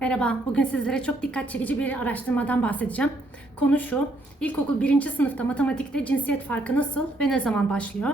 Merhaba, bugün sizlere çok dikkat çekici bir araştırmadan bahsedeceğim. Konu şu, ilkokul 1. sınıfta matematikte cinsiyet farkı nasıl ve ne zaman başlıyor?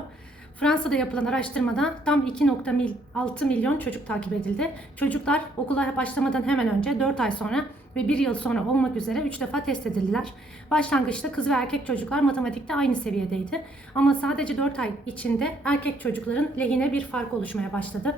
Fransa'da yapılan araştırmada tam 2.6 milyon çocuk takip edildi. Çocuklar okula başlamadan hemen önce 4 ay sonra ve 1 yıl sonra olmak üzere 3 defa test edildiler. Başlangıçta kız ve erkek çocuklar matematikte aynı seviyedeydi. Ama sadece 4 ay içinde erkek çocukların lehine bir fark oluşmaya başladı.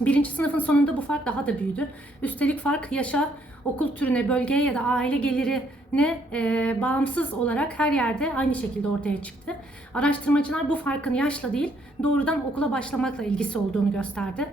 Birinci sınıfın sonunda bu fark daha da büyüdü. Üstelik fark yaşa, okul türüne, bölgeye ya da aile gelirine e, bağımsız olarak her yerde aynı şekilde ortaya çıktı. Araştırmacılar bu farkın yaşla değil, doğrudan okula başlamakla ilgisi olduğunu gösterdi.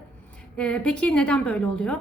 E, peki neden böyle oluyor?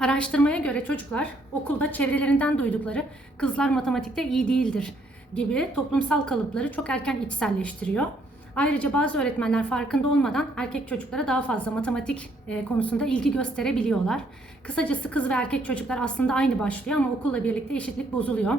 Araştırmaya göre çocuklar okulda çevrelerinden duydukları kızlar matematikte iyi değildir gibi toplumsal kalıpları çok erken içselleştiriyor. Ayrıca bazı öğretmenler farkında olmadan erkek çocuklara daha fazla matematik e, konusunda ilgi gösterebiliyorlar. Kısacası kız ve erkek çocuklar aslında aynı başlıyor ama okulla birlikte eşitlik bozuluyor.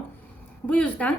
Bu yüzden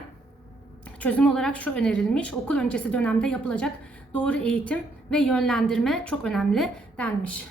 çözüm olarak şu önerilmiş. Okul öncesi dönemde yapılacak doğru eğitim ve yönlendirme çok önemli denmiş.